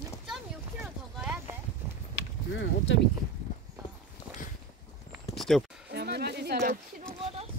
6.6km 더 가야 돼. 응, 5.2kg. Still. 야, 물 마실 우리 사람. 몇 킬로 걸었어?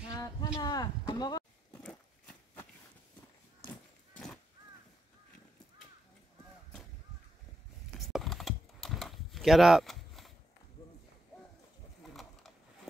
자, 타나, 안 먹어? Get up.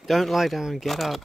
Don't lie down, get up.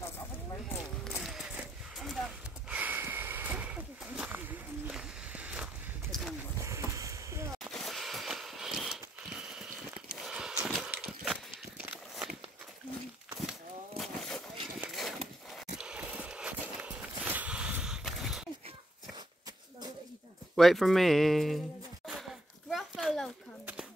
Wait for me.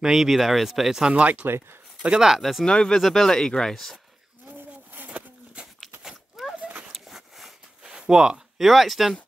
Maybe there is, but it's unlikely. Look at that, there's no visibility, Grace. What? You right, Stan?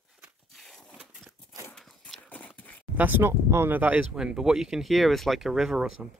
That's not. Oh no, that is wind. But what you can hear is like a river or something.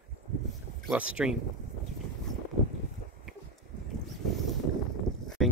Well, a stream.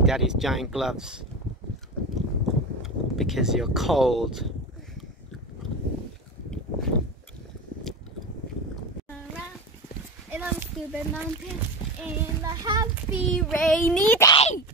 Daddy's giant gloves because you're cold. And on stupid mountain in a happy rainy day.